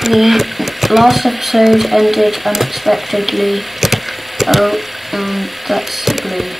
The last episode ended unexpectedly. Oh, um, that's blue.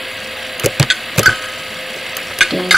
Ding.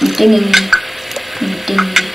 I'm dinging you. I'm dinging you.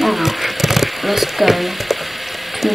Now, let's go So,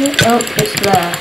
it? Oh, it's there.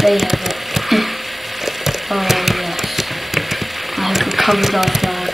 You have it. oh, yes. I have recovered our flag.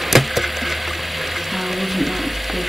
Oh, wasn't that good?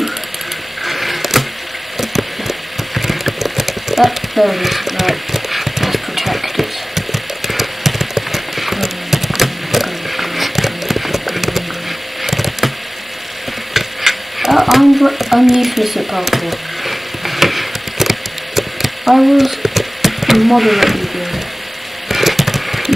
Whew. That, there it is. Right. Let's protect it. I'm, I'm useless at parkour. I was moderately good.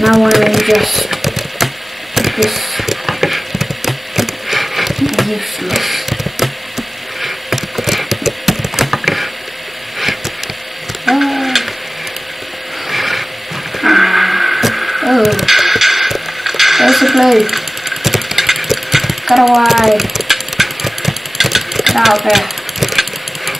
Now I'm just this useless. Ah. Oh. Blue. Get away. Out of here.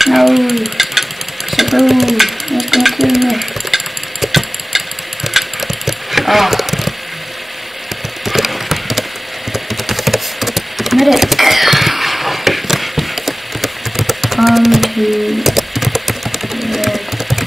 No. Medic. Come to red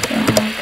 flag.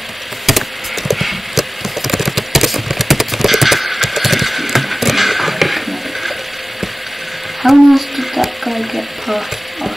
How on earth did that guy get past our?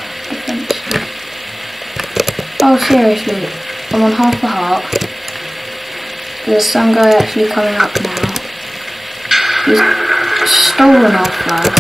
Oh, seriously, I'm on half a heart. There's some guy actually coming up now. He's stolen our flag.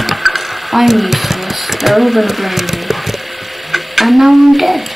I'm useless. They're all gonna blame me. And now I'm dead.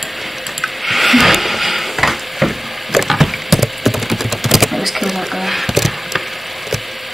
Let's kill that guy.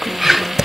Go on, go on.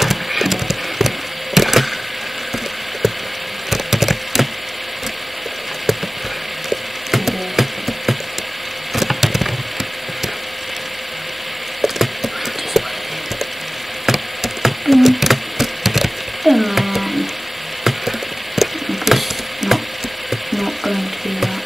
Not going to do that.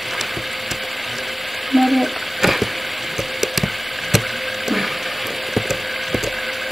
Medic.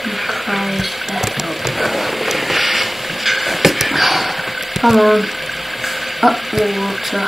He cries for help. Come on. Up the water.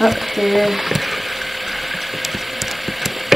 Up here.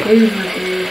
Over here.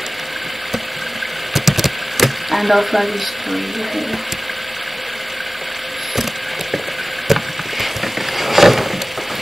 And our flag is over here.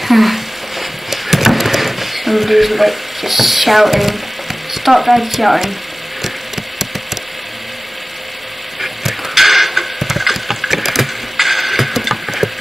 Somebody's like just shouting. Stop that shouting.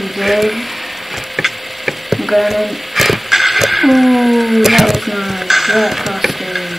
Go. I'm in. Ooh, mm, that was nice. That costume.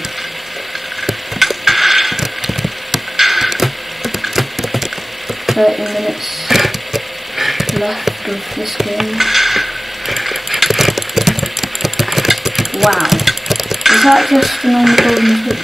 Thirty minutes left of this game. Wow. Is that just an normal golden food?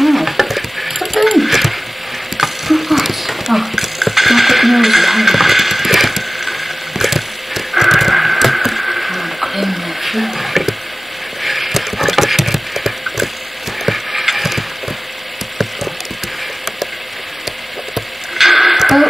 Ow. Stop doing it. Oh, nice. Oh, I've got noisy. Hang on. I want to claim that flag. Oh,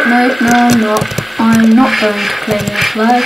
no, no, I'm not. I'm not going to claim that flag.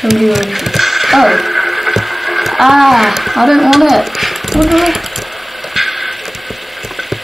Somebody already. Oh. Ah, I don't want it. What do I...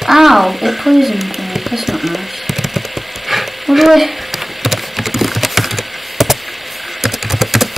Ow, it poisoned me. That's not nice. What do I...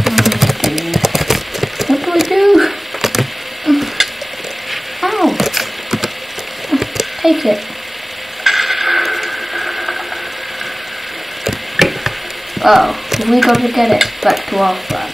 Oh dear. What do I do? Ow. Take it. Oh, we got to get it back to our flag?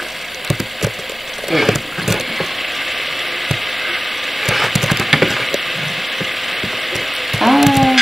Ah,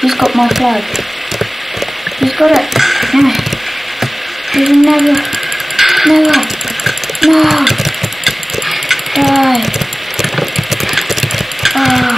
he's got my flag. He's got it. Never, never, no. Die. Ah,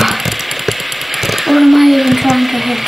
what am I even trying to hit?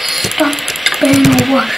Stop being a wash.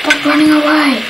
Stop running away.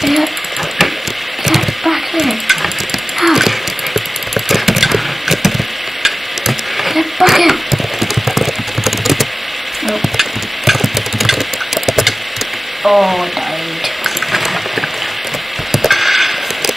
Get, get back here. No. Get back here. Nope. Oh, I died.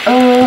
Uh.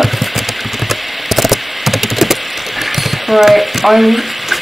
Right, I'm.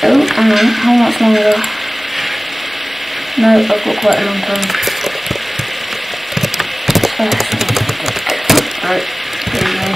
Oh, hang on. How much longer? No, I've got quite a long time. Right, here we go.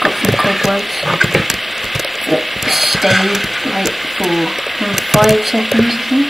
Got some cobwebs stay like for um, five seconds, I think.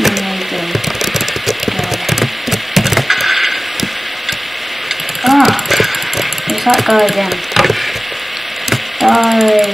And there you go. Die. Ah! That guy again. Die!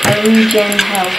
I regen health.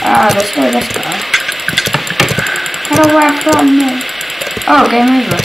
Ah, there's still this guy. Get away from me! Oh, game over.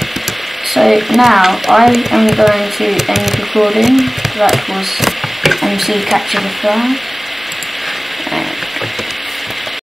So now I am going to end recording. That was MC Capture the Flag.